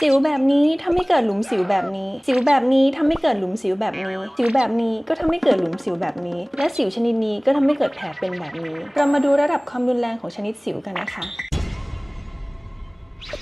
สิวแบบนี้ทำให้เกิดหลุมสิวแบบนี้ สิวแบบนี้ทำให้เกิดหลุมสิวแบบนี้ สิวแบบนี้ก็ทำให้เกิดหลุมสิวแบบนี้ และสิวชนิดนี้ก็ทำให้เกิดแผลเป็นแบบนี้ เรามาดูระดับความรุนแรงของชนิดสิวกันนะคะ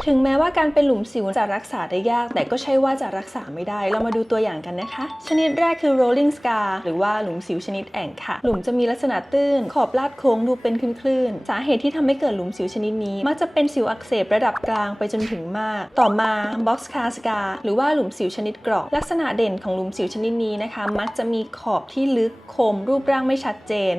ถึงแม้ว่าการเป็นหลุมสิวจะรักษาได้ยาก แต่ก็ใช่ว่าจะรักษาไม่ได้ เรามาดูตัวอย่างกันนะคะ ชนิดแรกคือ rolling scar หรือว่าหลุมสิวชนิดแอ่งค่ะ หลุมจะมีลักษณะตื้น ขอบลาดโค้งดูเป็นคลื่นๆ สาเหตุที่ทำให้เกิดหลุมสิวชนิดนี้ มักจะเป็นสิวอักเสบระดับกลางไปจนถึงมาก ต่อมา box scar scar หรือว่าหลุมสิวชนิดกรอบลักษณะเด่นของหลุมสิวชนิดนี้นะคะ มักจะมีขอบที่ลึกคม รูปร่างไม่ชัดเจน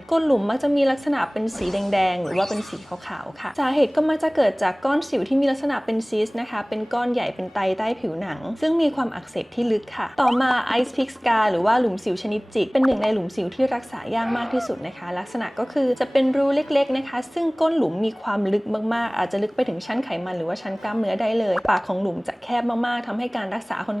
ก้นหลุมมักจะมีลักษณะเป็นสีแดงๆ หรือว่าเป็นสีขาวๆ ค่ะ สาเหตุก็มักจะเกิดจากก้อนสิวที่มีลักษณะเป็นซีสนะคะ เป็นก้อนใหญ่เป็นไตใต้ผิวหนัง ซึ่งมีความอักเสบที่ลึกค่ะ ต่อมา ice pick scar หรือว่าหลุมสิวชนิดจิก เป็นหนึ่งในหลุมสิวที่รักษายากมากที่สุดนะคะ ลักษณะก็คือจะเป็นรูเล็กๆนะคะ ซึ่งก้นหลุมมีความลึกมากๆ อาจจะลึกไปถึงชั้นไขมันหรือว่าชั้นกล้ามเนื้อได้เลย ปากของหลุมจะแคบมากๆทำให้การรักษาค่อน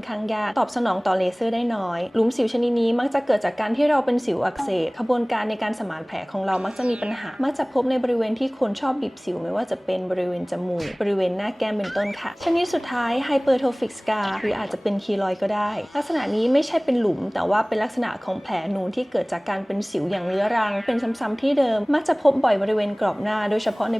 ข้างยาก ตอบสนองต่อเลเซอร์ได้น้อย หลุมสิวชนิดนี้มักจะเกิดจากการที่เราเป็นสิวอักเสบขบวนการในการสมานแผลของเรามักจะมีปัญหา มักจะพบในบริเวณที่คนชอบบีบสิวไม่ว่าจะเป็นบริเวณจมูกบริเวณหน้าก้มเป็นต้นค่ะ ชนิดสุดท้าย hypertrophic scar หรืออาจจะเป็นคีลอยก็ได้ ลักษณะนี้ไม่ใช่เป็นหลุม แต่ว่าเป็นลักษณะของแผลนูนที่เกิดจากการเป็นสิวอย่างเรื้อรัง เป็นซ้ำๆที่เดิม มักจะพบบ่อยบริเวณกรอบหน้า โดยเฉพาะใน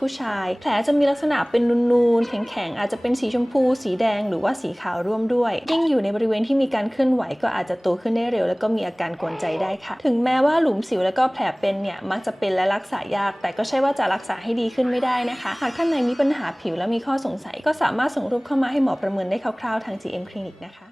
ผู้ชาย แผลจะมีลักษณะเป็นนูนๆแข็งๆอาจจะเป็นสีชมพู สีแดง หรือว่าสีขาวร่วมด้วย ยิ่งอยู่ในบริเวณที่มีการเคลื่อนไหวก็อาจจะโตขึ้นได้เร็ว แล้วก็มีอาการกวนใจได้ค่ะ ถึงแม้ว่าหลุมสิวแล้วก็แผลเป็นเนี่ยมักจะเป็นและรักษายาก แต่ก็ใช่ว่าจะรักษาให้ดีขึ้นไม่ได้นะคะ หากท่านไหนมีปัญหาผิวและมีข้อสงสัยก็สามารถส่งรูปเข้ามาให้หมอประเมินได้คร่าวๆทาง GM Clinic นะคะ